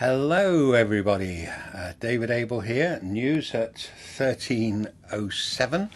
Hello, everybody. Uh, David Abel here. News at 1307.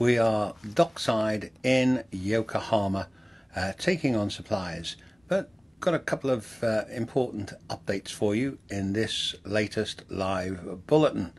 We are dockside in Yokohama, uh, taking on supplies, but got a couple of uh, important updates for you in this latest live bulletin.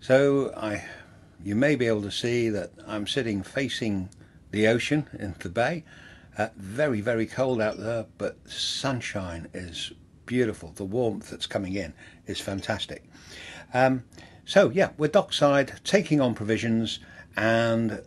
So, I, you may be able to see that I'm sitting facing the ocean in the bay. Uh, very, very cold out there, but sunshine is beautiful. The warmth that's coming in is fantastic. Um, so yeah, we're dockside taking on provisions, and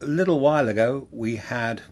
a little while ago we had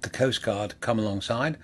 the Coast Guard come alongside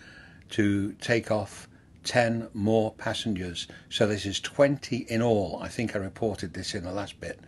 to take off 10 more passengers. So this is 20 in all. I think I reported this in the last bit.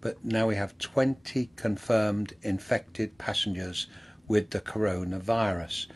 But now we have 20 confirmed infected passengers with the coronavirus.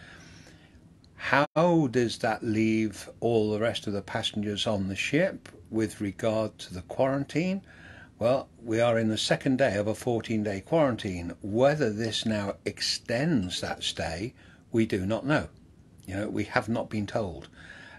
How does that leave all the rest of the passengers on the ship with regard to the quarantine? Well, we are in the second day of a 14 day quarantine. Whether this now extends that stay, we do not know. You know, we have not been told.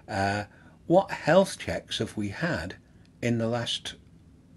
Uh, what health checks have we had in the last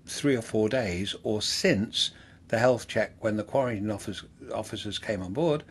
three or four days or since the health check when the quarantine office, officers came on board?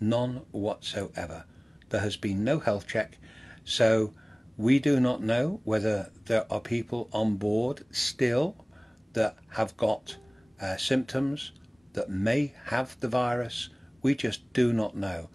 None whatsoever. There has been no health check, so we do not know whether there are people on board still that have got uh, symptoms that may have the virus. We just do not know.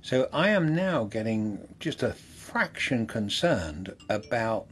So I am now getting just a fraction concerned about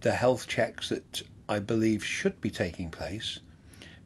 the health checks that I believe should be taking place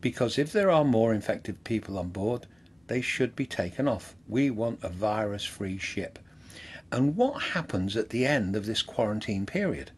because if there are more infected people on board, they should be taken off. We want a virus free ship. And what happens at the end of this quarantine period?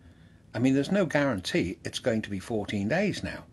I mean, there's no guarantee it's going to be 14 days now.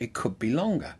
It could be longer.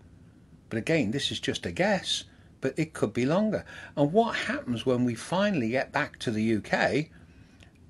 But again, this is just a guess, but it could be longer. And what happens when we finally get back to the UK?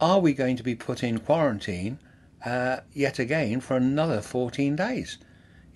Are we going to be put in quarantine uh, yet again for another 14 days?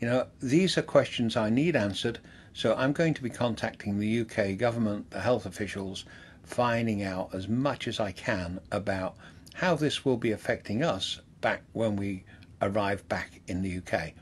You know, these are questions I need answered so I'm going to be contacting the UK government, the health officials, finding out as much as I can about how this will be affecting us back when we arrive back in the UK.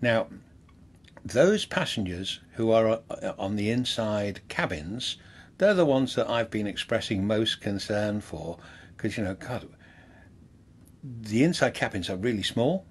Now, those passengers who are uh, on the inside cabins, they're the ones that I've been expressing most concern for because, you know, God, the inside cabins are really small.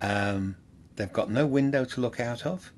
Um, they've got no window to look out of.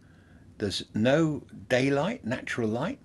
There's no daylight, natural light.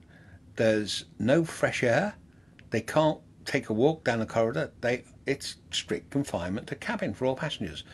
There's no fresh air. They can't take a walk down the corridor. They it's strict confinement to cabin for all passengers.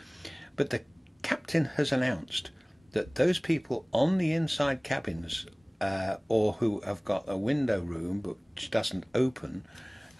But the captain has announced that those people on the inside cabins uh, or who have got a window room which doesn't open,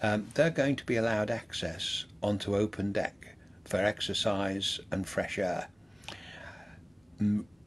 um, they're going to be allowed access onto open deck for exercise and fresh air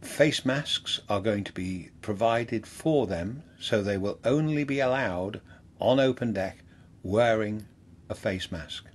face masks are going to be provided for them, so they will only be allowed on open deck wearing a face mask.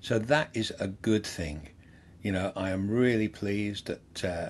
So that is a good thing. You know, I am really pleased that uh,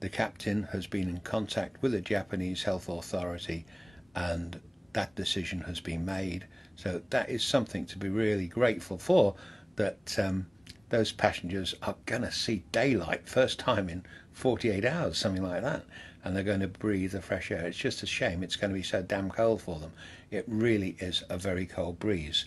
the captain has been in contact with the Japanese health authority and that decision has been made. So that is something to be really grateful for that um, those passengers are going to see daylight first time in 48 hours, something like that, and they're going to breathe the fresh air. It's just a shame it's going to be so damn cold for them. It really is a very cold breeze.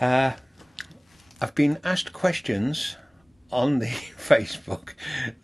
Uh, I've been asked questions on the Facebook,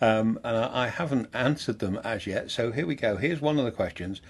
um, and I, I haven't answered them as yet. So here we go. Here's one of the questions.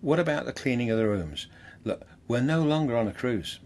What about the cleaning of the rooms? Look, we're no longer on a cruise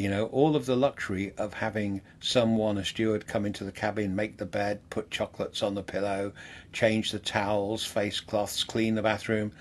you know, all of the luxury of having someone, a steward, come into the cabin, make the bed, put chocolates on the pillow, change the towels, face cloths, clean the bathroom,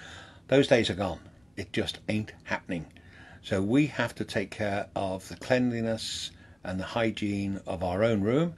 those days are gone. It just ain't happening. So we have to take care of the cleanliness and the hygiene of our own room.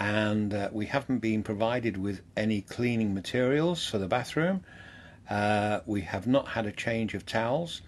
And uh, we haven't been provided with any cleaning materials for the bathroom. Uh, we have not had a change of towels.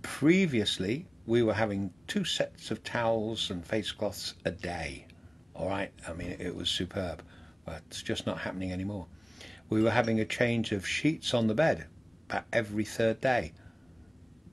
Previously, we were having two sets of towels and face cloths a day. All right, I mean, it was superb, but it's just not happening anymore. We were having a change of sheets on the bed about every third day.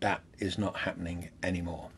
That is not happening anymore.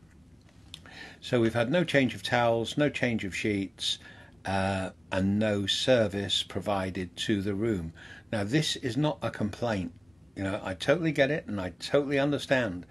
So we've had no change of towels, no change of sheets, uh, and no service provided to the room. Now, this is not a complaint. You know, I totally get it and I totally understand.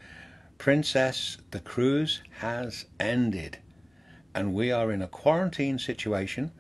Princess, the cruise has ended, and we are in a quarantine situation.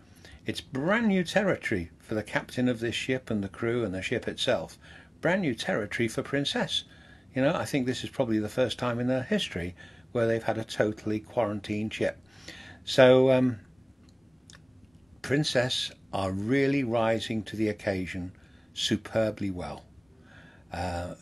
It's brand new territory for the captain of this ship and the crew and the ship itself. Brand new territory for Princess. You know, I think this is probably the first time in their history where they've had a totally quarantined ship. So, um, Princess are really rising to the occasion superbly well. Uh,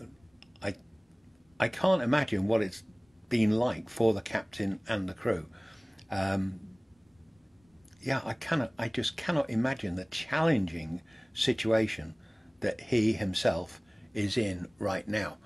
I can't imagine what it's been like for the captain and the crew. Um, yeah, I cannot. I just cannot imagine the challenging situation that he himself is in right now.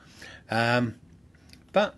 Um, but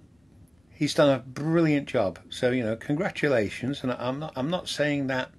he's done a brilliant job. So you know, congratulations. And I'm not. I'm not saying that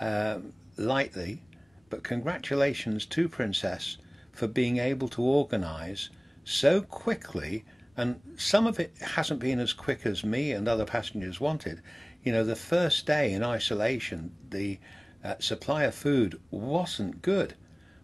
um, lightly, but congratulations to Princess for being able to organise so quickly. And some of it hasn't been as quick as me and other passengers wanted. You know, the first day in isolation, the uh, supply of food wasn't good.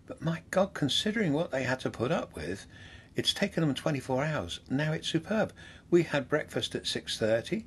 But my God, considering what they had to put up with, it's taken them 24 hours. Now it's superb. We had breakfast at 6:30.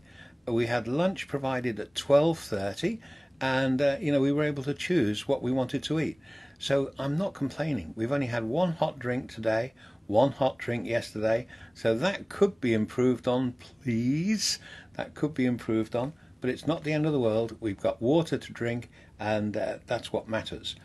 We had lunch provided at 12:30, and uh, you know we were able to choose what we wanted to eat. So I'm not complaining. We've only had one hot drink today, one hot drink yesterday. So that could be improved on, please. That could be improved on but it's not the end of the world. We've got water to drink, and uh, that's what matters.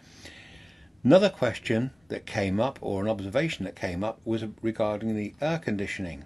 Another question that came up, or an observation that came up, was regarding the air conditioning.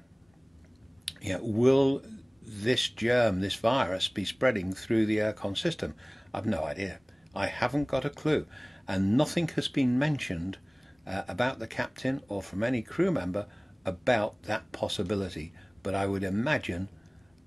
You know, will this germ, this virus, be spreading through the aircon system? I've no idea. I haven't got a clue, and nothing has been mentioned uh, about the captain or from any crew member about that possibility. But I would imagine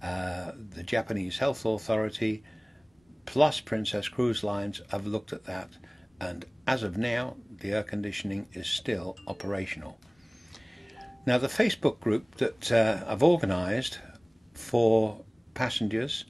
uh, the Japanese Health Authority plus Princess Cruise Lines have looked at that, and as of now, the air conditioning is still operational. Now, the Facebook group that uh, I've organised for passengers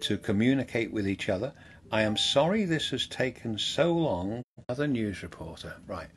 to communicate with each other. I am sorry this has taken so long. Another news reporter, right.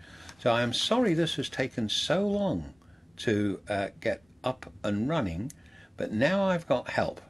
So I am sorry this has taken so long to uh, get up and running but now I've got help.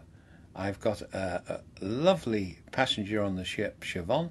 I've got a, a lovely passenger on the ship, Siobhan,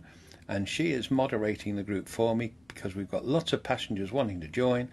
and she is moderating the group for me because we've got lots of passengers wanting to join.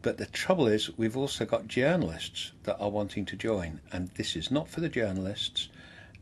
But the trouble is, we've also got journalists that are wanting to join, and this is not for the journalists,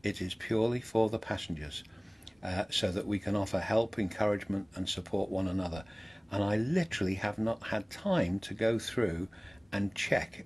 it is purely for the passengers, uh, so that we can offer help, encouragement, and support one another. And I literally have not had time to go through and check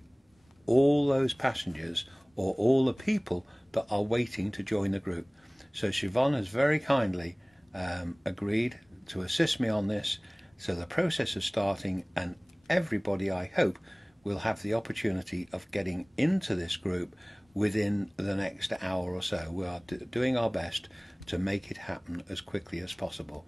all those passengers or all the people that are waiting to join the group. So Siobhan has very kindly um, agreed to assist me on this. So the process is starting, and everybody, I hope, will have the opportunity of getting into this group within the next hour or so. We are doing our best to make it happen as quickly as possible.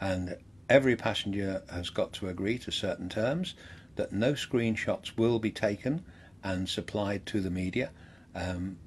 And every passenger has got to agree to certain terms that no screenshots will be taken and supplied to the media. Um,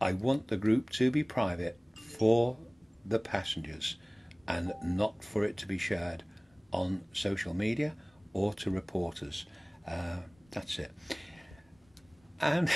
I want the group to be private for the passengers and not for it to be shared on social media or to reporters. Uh, that's it. And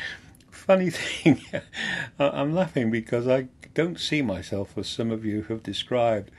funny thing, I'm laughing because I don't see myself as some of you have described.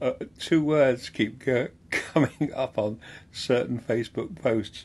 Uh, two words keep coming up on certain Facebook posts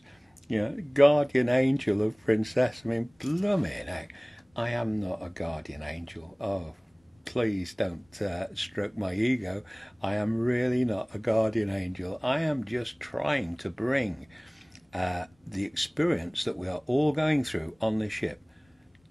you know, guardian angel of princess. I mean, blooming heck, I am not a guardian angel. Oh, please don't uh, stroke my ego. I am really not a guardian angel. I am just trying to bring uh, the experience that we are all going through on this ship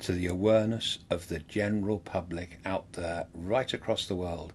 to the awareness of the general public out there, right across the world.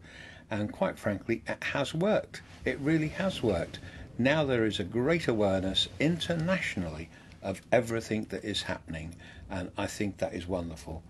And quite frankly, it has worked. It really has worked now there is a great awareness internationally of everything that is happening, and I think that is wonderful.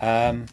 Um,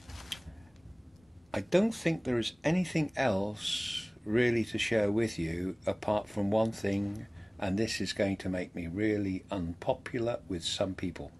I don't think there is anything else really to share with you apart from one thing, and this is going to make me really unpopular with some people.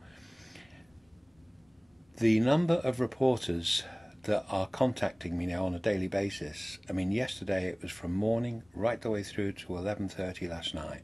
The number of reporters that are contacting me now on a daily basis. I mean, yesterday it was from morning right the way through to 11:30 last night,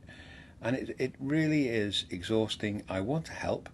and it it really is exhausting. I want to help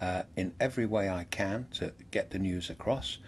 uh, in every way I can to get the news across,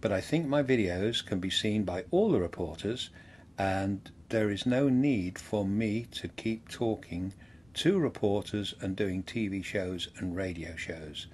but I think my videos can be seen by all the reporters, and there is no need for me to keep talking to reporters and doing TV shows and radio shows.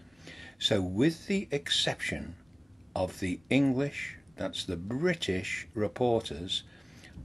So, with the exception of the English, that's the British reporters,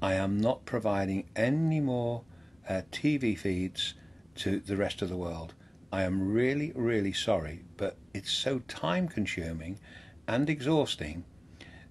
I am not providing any more uh, TV feeds to the rest of the world. I am really, really sorry, but it's so time consuming and exhausting.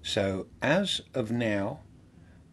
So, as of now,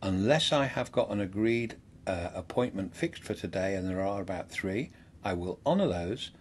unless I have got an agreed uh, appointment fixed for today, and there are about three, I will honour those.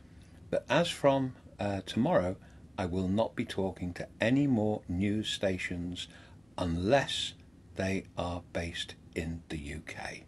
But as from uh, tomorrow, I will not be talking to any more news stations unless they are based in the UK.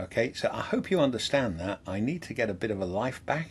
Okay, so I hope you understand that. I need to get a bit of a life back.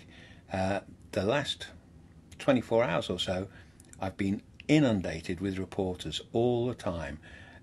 Uh, the last 24 hours or so, I've been inundated with reporters all the time,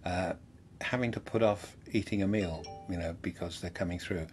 uh, having to put off eating a meal, you know, because they're coming through.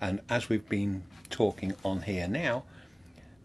And as we've been talking on here now,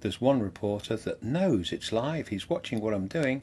there's one reporter that knows it's live, he's watching what I'm doing,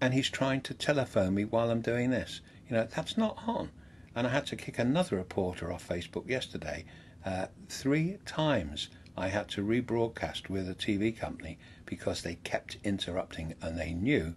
and he's trying to telephone me while I'm doing this. You know, that's not on. And I had to kick another reporter off Facebook yesterday. Uh, three times I had to rebroadcast with a TV company because they kept interrupting and they knew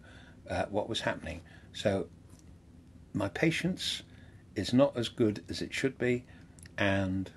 uh, what was happening. So my patience is not as good as it should be, and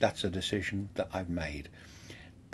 that's a decision that I've made.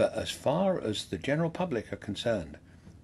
But as far as the general public are concerned,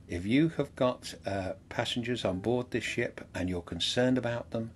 if you have got uh, passengers on board this ship and you're concerned about them,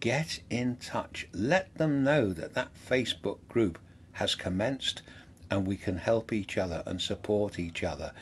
get in touch. Let them know that that Facebook group has commenced and we can help each other and support each other.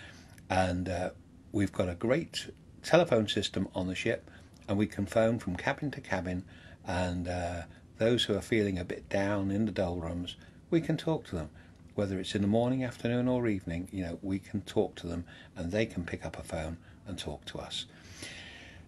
And uh, we've got a great telephone system on the ship and we can phone from cabin to cabin and uh, those who are feeling a bit down in the doldrums, we can talk to them whether it's in the morning, afternoon, or evening, you know, we can talk to them and they can pick up a phone and talk to us.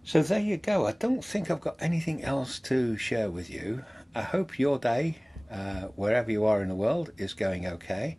So there you go. I don't think I've got anything else to share with you. I hope your day, uh, wherever you are in the world, is going okay.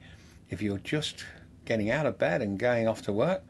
If you're just getting out of bed and going off to work,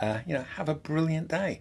uh, you know, have a brilliant day.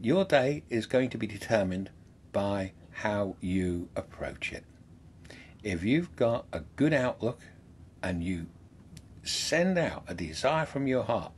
Your day is going to be determined by how you approach it. If you've got a good outlook and you send out a desire from your heart.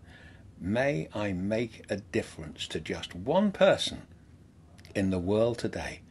May I make a difference to just one person in the world today.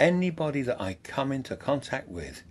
Anybody that I come into contact with,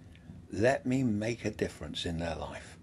let me make a difference in their life.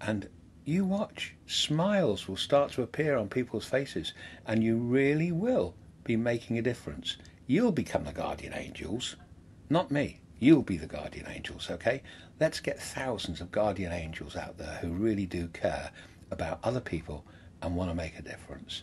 And you watch, smiles will start to appear on people's faces, and you really will be making a difference. You'll become the guardian angels, not me. You'll be the guardian angels, okay? Let's get thousands of guardian angels out there who really do care about other people and want to make a difference.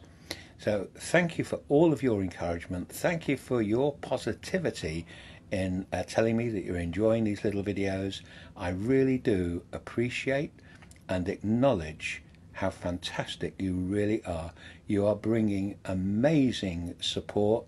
So, thank you for all of your encouragement. Thank you for your positivity in uh, telling me that you're enjoying these little videos. I really do appreciate and acknowledge how fantastic you really are. You are bringing amazing support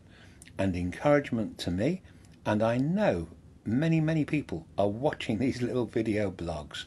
and encouragement to me, and I know many, many people are watching these little video blogs.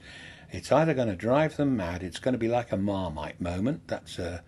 It's either going to drive them mad, it's going to be like a Marmite moment. That's a,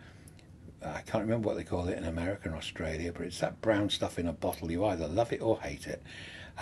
I can't remember what they call it in America and Australia, but it's that brown stuff in a bottle. You either love it or hate it.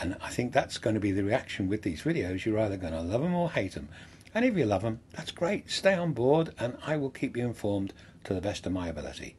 And I think that's going to be the reaction with these videos. You're either going to love them or hate them. And if you love them, that's great. Stay on board and I will keep you informed to the best of my ability.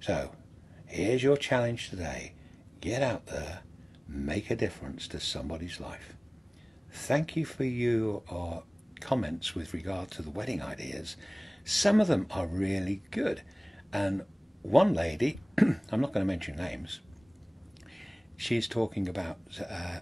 So, here's your challenge today. Get out there make a difference to somebody's life. Thank you for your uh, comments with regard to the wedding ideas. Some of them are really good. And one lady, I'm not going to mention names, she's talking about, uh,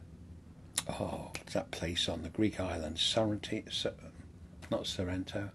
oh, that place on the Greek island, Sorrento, not Sorrento,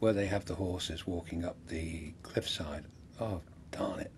where they have the horses walking up the cliffside. Oh, darn it.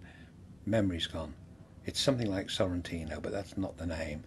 Memory's gone. It's something like Sorrentino, but that's not the name.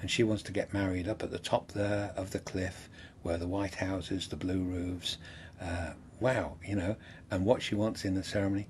And she wants to get married up at the top there of the cliff where the white houses, the blue roofs. Uh, wow, you know. And what she wants in the ceremony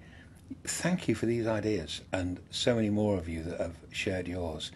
thank you for these ideas and so many more of you that have shared yours.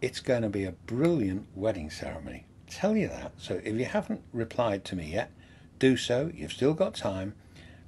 It's going to be a brilliant wedding ceremony. Tell you that. So if you haven't replied to me yet, do so. You've still got time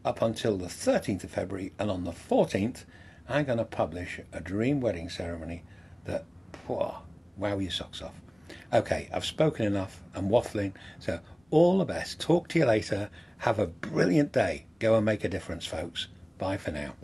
up until the 13th of February, and on the 14th, I'm going to publish a dream wedding ceremony that, wow, wow your socks off. Okay, I've spoken enough. I'm waffling. So all the best. Talk to you later. Have a brilliant day. Go and make a difference, folks. Bye for now.